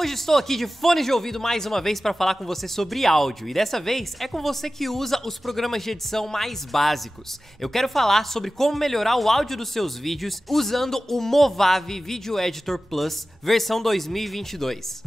Hoje estou aqui de fones de ouvido mais uma vez para falar com você sobre áudio e dessa vez é com você que usa os programas de edição mais básicos. Eu quero falar sobre como melhorar o áudio dos seus vídeos usando o Movavi Video Editor Plus versão 2022.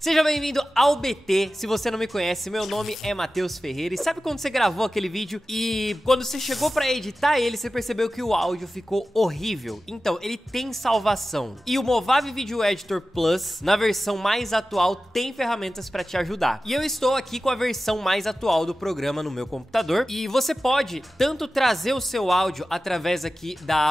Seja bem-vindo ao BT. Se você não me conhece, meu nome é Matheus Ferreira. E sabe quando você gravou aquele vídeo e quando você chegou para editar ele, você percebeu que o áudio ficou horrível? Então, ele tem salvação. E o Movavi Video Editor Plus, na versão mais atual, tem ferramentas para te ajudar. E eu estou aqui com a versão mais atual do programa no meu computador. E você pode tanto trazer o seu áudio através aqui da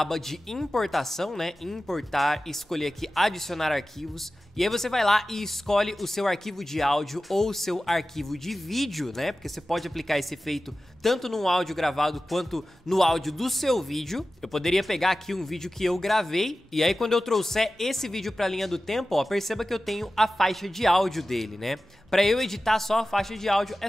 aba de importação, né? Importar, escolher aqui adicionar arquivos e aí você vai lá e escolhe o seu arquivo de áudio ou o seu arquivo de vídeo, né? Porque você pode aplicar esse efeito tanto no áudio gravado quanto no áudio do seu vídeo. Eu poderia pegar aqui um vídeo que eu gravei e aí quando eu trouxer esse vídeo para a linha do tempo, ó, perceba que eu tenho a faixa de áudio dele, né? Para eu editar só a faixa de áudio, é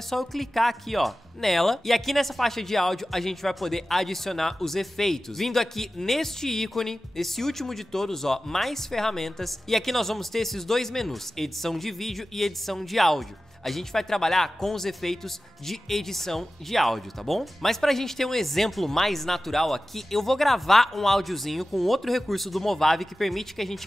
só eu clicar aqui, ó, nela. E aqui nessa faixa de áudio, a gente vai poder adicionar os efeitos. Vindo aqui neste ícone, esse último de todos, ó, mais ferramentas. E aqui nós vamos ter esses dois menus, edição de vídeo e edição de áudio a gente vai trabalhar com os efeitos de edição de áudio, tá bom? Mas pra gente ter um exemplo mais natural aqui, eu vou gravar um áudiozinho com outro recurso do Movavi que permite que a gente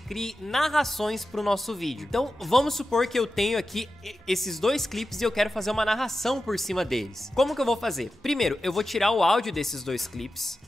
crie narrações pro nosso vídeo. Então, vamos supor que eu tenho aqui esses dois clipes e eu quero fazer uma narração por cima deles. Como que eu vou fazer? Primeiro, eu vou tirar o áudio desses dois clipes,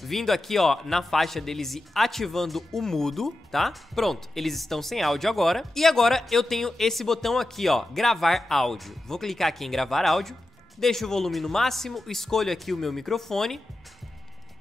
vindo aqui, ó, na faixa deles e ativando o mudo, tá? Pronto, eles estão sem áudio agora. E agora eu tenho esse botão aqui, ó, gravar áudio. Vou clicar aqui em gravar áudio, deixo o volume no máximo, escolho aqui o meu microfone.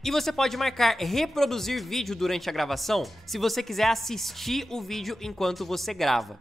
E você pode marcar reproduzir vídeo durante a gravação, se você quiser assistir o vídeo enquanto você grava.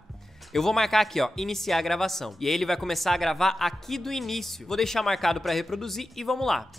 Eu vou marcar aqui, ó, iniciar a gravação. E aí ele vai começar a gravar aqui do início. Vou deixar marcado para reproduzir e vamos lá.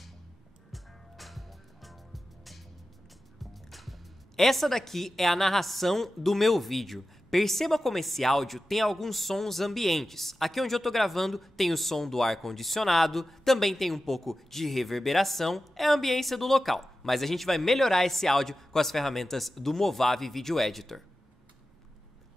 Essa daqui é a narração do meu vídeo. Perceba como esse áudio tem alguns sons ambientes. Aqui onde eu estou gravando tem o som do ar condicionado, também tem um pouco de reverberação, é a ambiência do local. Mas a gente vai melhorar esse áudio com as ferramentas do Movavi Video Editor.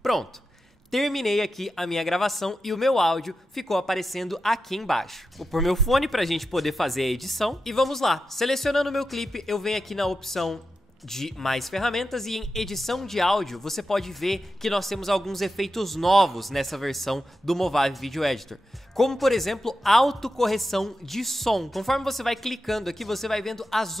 Pronto. Terminei aqui a minha gravação e o meu áudio ficou aparecendo aqui embaixo. Vou pôr meu fone para a gente poder fazer a edição e vamos lá. Selecionando o meu clipe, eu venho aqui na opção de mais ferramentas e em edição de áudio você pode ver que nós temos alguns efeitos novos nessa versão do Movavi Video Editor. Como por exemplo, autocorreção de som. Conforme você vai clicando aqui, você vai vendo as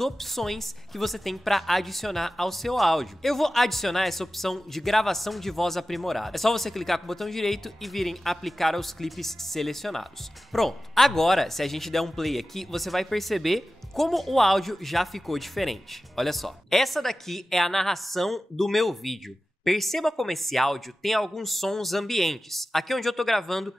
opções que você tem para adicionar ao seu áudio. Eu vou adicionar essa opção de gravação de voz aprimorada. É só você clicar com o botão direito e virem aplicar aos clipes selecionados. Pronto. Agora, se a gente der um play aqui, você vai perceber como o áudio já ficou diferente. Olha só. Essa daqui é a narração do meu vídeo. Perceba como esse áudio tem alguns sons ambientes. Aqui onde eu estou gravando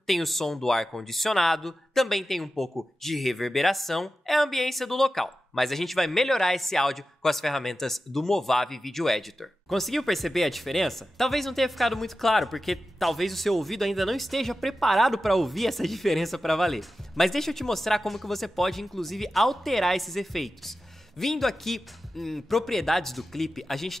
tem o som do ar condicionado, também tem um pouco de reverberação, é a ambiência do local mas a gente vai melhorar esse áudio com as ferramentas do Movavi Video Editor. Conseguiu perceber a diferença? Talvez não tenha ficado muito claro, porque talvez o seu ouvido ainda não esteja preparado para ouvir essa diferença para valer. Mas deixa eu te mostrar como que você pode inclusive alterar esses efeitos. Vindo aqui em propriedades do clipe, a gente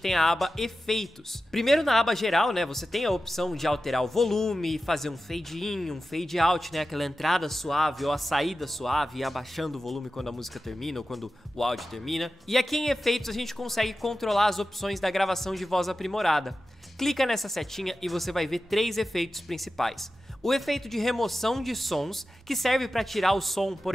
tem a aba efeitos. Primeiro na aba geral, né, você tem a opção de alterar o volume, fazer um fade in, um fade out, né, aquela entrada suave ou a saída suave abaixando o volume quando a música termina ou quando o áudio termina. E aqui em efeitos a gente consegue controlar as opções da gravação de voz aprimorada. Clica nessa setinha e você vai ver três efeitos principais o efeito de remoção de sons, que serve para tirar o som, por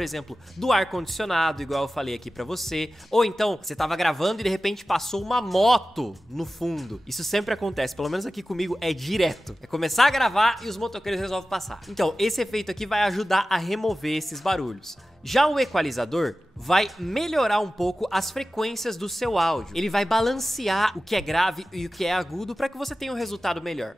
exemplo, do ar condicionado, igual eu falei aqui para você, ou então você estava gravando e de repente passou uma moto no fundo. Isso sempre acontece, pelo menos aqui comigo é direto. É começar a gravar e os motoqueiros resolvem passar. Então, esse efeito aqui vai ajudar a remover esses barulhos. Já o equalizador vai melhorar um pouco as frequências do seu áudio. Ele vai balancear o que é grave e o que é agudo para que você tenha um resultado melhor.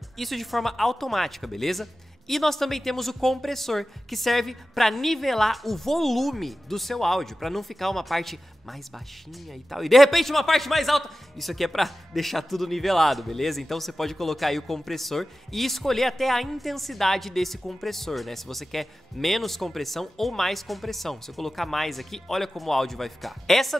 Isso de forma automática, beleza? E nós também temos o compressor, que serve para nivelar o volume do seu áudio, para não ficar uma parte mais baixinha e tal, e de repente uma parte mais alta. Isso aqui é para deixar tudo nivelado, beleza? Então você pode colocar aí o compressor e escolher até a intensidade desse compressor, né? Se você quer menos compressão ou mais compressão. Se eu colocar mais aqui, olha como o áudio vai ficar. Essa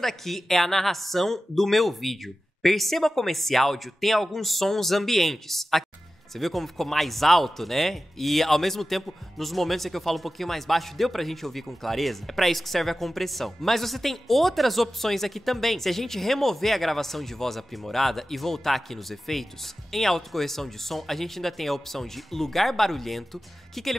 daqui é a narração do meu vídeo. Perceba como esse áudio tem alguns sons ambientes. Aqui você viu como ficou mais alto, né? E ao mesmo tempo, nos momentos em que eu falo um pouquinho mais baixo, deu pra gente ouvir com clareza? É para isso que serve a compressão. Mas você tem outras opções aqui também. Se a gente remover a gravação de voz aprimorada e voltar aqui nos efeitos, em autocorreção de som, a gente ainda tem a opção de lugar barulhento. O que, que ele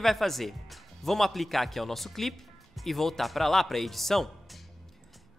vai fazer? Vamos aplicar aqui ao nosso clipe e voltar para lá, para edição.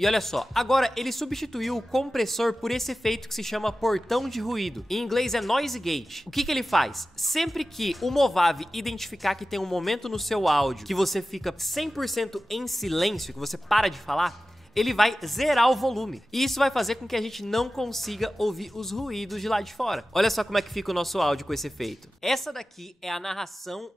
E olha só, agora ele substituiu o compressor por esse efeito que se chama portão de ruído. Em inglês é noise gate. O que, que ele faz? Sempre que o Movavi identificar que tem um momento no seu áudio que você fica 100% em silêncio, que você para de falar, ele vai zerar o volume. E isso vai fazer com que a gente não consiga ouvir os ruídos de lá de fora. Olha só como é que fica o nosso áudio com esse efeito. Essa daqui é a narração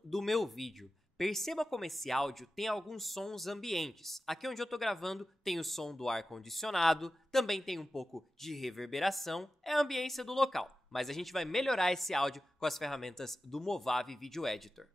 do meu vídeo. Perceba como esse áudio tem alguns sons ambientes. Aqui onde eu estou gravando tem o som do ar condicionado, também tem um pouco de reverberação, é a ambiência do local. Mas a gente vai melhorar esse áudio com as ferramentas do Movavi Video Editor.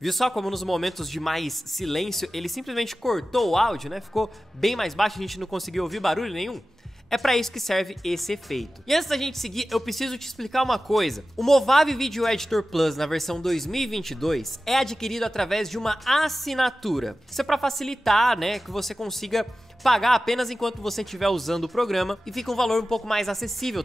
Viu só como nos momentos de mais silêncio ele simplesmente cortou o áudio, né? Ficou bem mais baixo, a gente não conseguiu ouvir barulho nenhum? É para isso que serve esse efeito. E antes da gente seguir, eu preciso te explicar uma coisa. O Movavi Video Editor Plus na versão 2022 é adquirido através de uma assinatura. Isso é para facilitar, né, que você consiga pagar apenas enquanto você estiver usando o programa e fica um valor um pouco mais acessível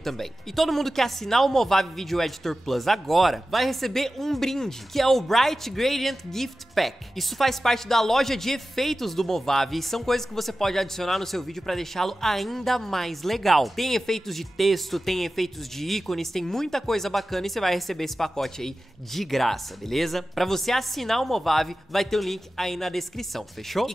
também. E todo mundo que assinar o Movavi Video Editor Plus agora vai receber um brinde, que é o Bright Gradient Gift Pack. Isso faz parte da loja de efeitos do Movavi e são coisas que você pode adicionar no seu vídeo para deixá-lo ainda mais legal. Tem efeitos de texto, tem efeitos de ícones, tem muita coisa bacana e você vai receber esse pacote aí de graça, beleza? Para você assinar o Movavi, vai ter o link aí na descrição, fechou? E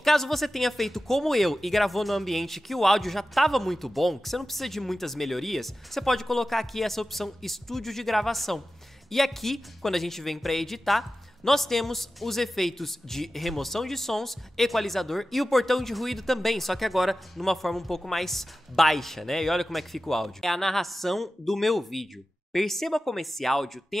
caso você tenha feito como eu e gravado gravou no ambiente que o áudio já estava muito bom, que você não precisa de muitas melhorias, você pode colocar aqui essa opção estúdio de gravação. E aqui, quando a gente vem para editar, nós temos os efeitos de remoção de sons, equalizador e o portão de ruído também, só que agora numa forma um pouco mais baixa, né? E olha como é que fica o áudio. É a narração do meu vídeo. Perceba como esse áudio tem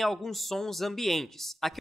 alguns sons ambientes. Aqui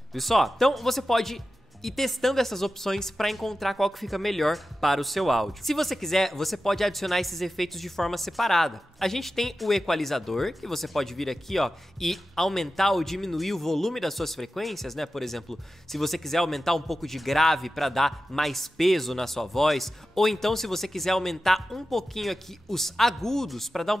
Viu só? Então você pode e testando essas opções para encontrar qual que fica melhor para o seu áudio. Se você quiser, você pode adicionar esses efeitos de forma separada. A gente tem o equalizador, que você pode vir aqui, ó, e aumentar ou diminuir o volume das suas frequências, né? Por exemplo, se você quiser aumentar um pouco de grave para dar mais peso na sua voz, ou então se você quiser aumentar um pouquinho aqui os agudos para dar um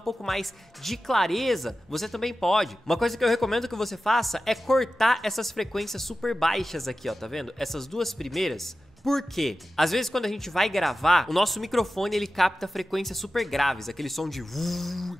pouco mais de clareza, você também pode. Uma coisa que eu recomendo que você faça é cortar essas frequências super baixas aqui, ó, tá vendo? Essas duas primeiras, por quê? Às vezes quando a gente vai gravar, o nosso microfone ele capta frequências super graves, aquele som de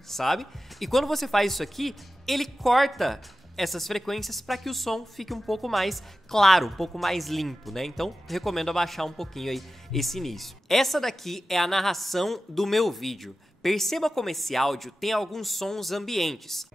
sabe? E quando você faz isso aqui, ele corta essas frequências para que o som fique um pouco mais claro, um pouco mais limpo, né? Então, recomendo abaixar um pouquinho aí esse início. Essa daqui é a narração do meu vídeo. Perceba como esse áudio tem alguns sons ambientes.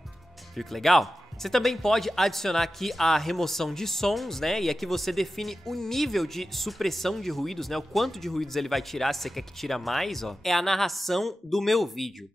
Que legal? Você também pode adicionar aqui a remoção de sons, né? E aqui você define o nível de supressão de ruídos, né? O quanto de ruídos ele vai tirar, se você quer que tira mais, ó. É a narração do meu vídeo.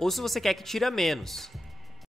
Ou se você quer que tira menos.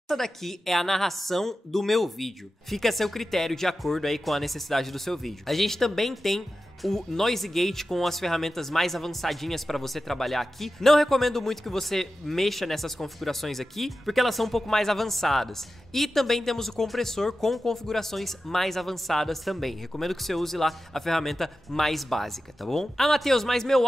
Essa daqui é a narração do meu vídeo. Fica a seu critério de acordo aí com a necessidade do seu vídeo. A gente também tem o Noise Gate com as ferramentas mais avançadinhas para você trabalhar aqui. Não recomendo muito que você mexa nessas configurações aqui, porque elas são um pouco mais avançadas. E também temos o compressor com configurações mais avançadas também. Recomendo que você use lá a ferramenta mais básica, tá bom? Ah, Matheus, mas meu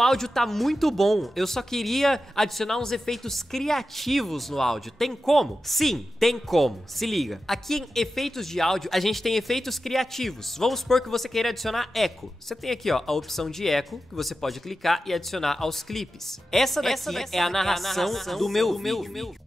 áudio tá muito bom. Eu só queria adicionar uns efeitos criativos no áudio. Tem como? Sim, tem como. Se liga. Aqui em efeitos de áudio, a gente tem efeitos criativos. Vamos supor que você queira adicionar eco. Você tem aqui, ó, a opção de eco, que você pode clicar e adicionar aos clipes. Essa daqui, Essa daqui é, a narração, é a narração do, meu, do meu vídeo.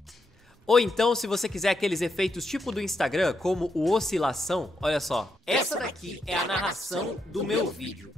Ou então, se você quiser aqueles efeitos tipo do Instagram, como o oscilação, olha só. Essa daqui é a narração do meu vídeo.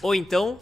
Ou então,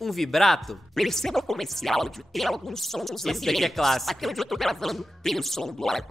um vibrato. Perceba como esse áudio tem alguns sons Esse daqui é clássico. Aqui onde eu tô gravando tem o som do ar.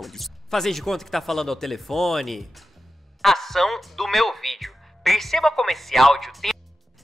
Fazer de conta que tá falando ao telefone. Ação do meu vídeo. Perceba como esse áudio tem...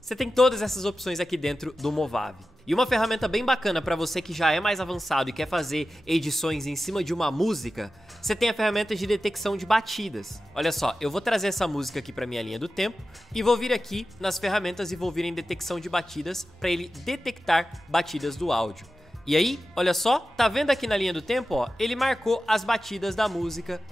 Você tem todas essas opções aqui dentro do Movavi. E uma ferramenta bem bacana para você que já é mais avançado e quer fazer edições em cima de uma música, você tem a ferramenta de detecção de batidas. Olha só, eu vou trazer essa música aqui para minha linha do tempo e vou vir aqui nas ferramentas e vou vir em detecção de batidas para ele detectar batidas do áudio. E aí, olha só, tá vendo aqui na linha do tempo, ó? Ele marcou as batidas da música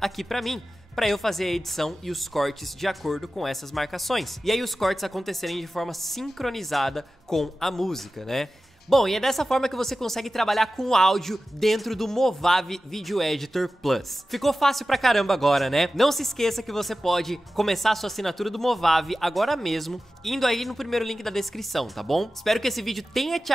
aqui pra mim para eu fazer a edição e os cortes de acordo com essas marcações. E aí os cortes acontecerem de forma sincronizada com a música, né? Bom, e é dessa forma que você consegue trabalhar com áudio dentro do Movave Video Editor Plus. Ficou fácil pra caramba agora, né? Não se esqueça que você pode começar a sua assinatura do Movave agora mesmo, indo aí no primeiro link da descrição, tá bom? Espero que esse vídeo tenha te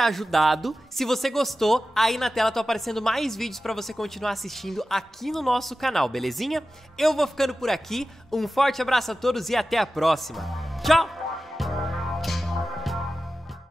ajudado. Se você gostou, aí na tela estão aparecendo mais vídeos pra você continuar assistindo aqui no nosso canal, belezinha? Eu vou ficando por aqui, um forte abraço a todos e até a próxima. Tchau!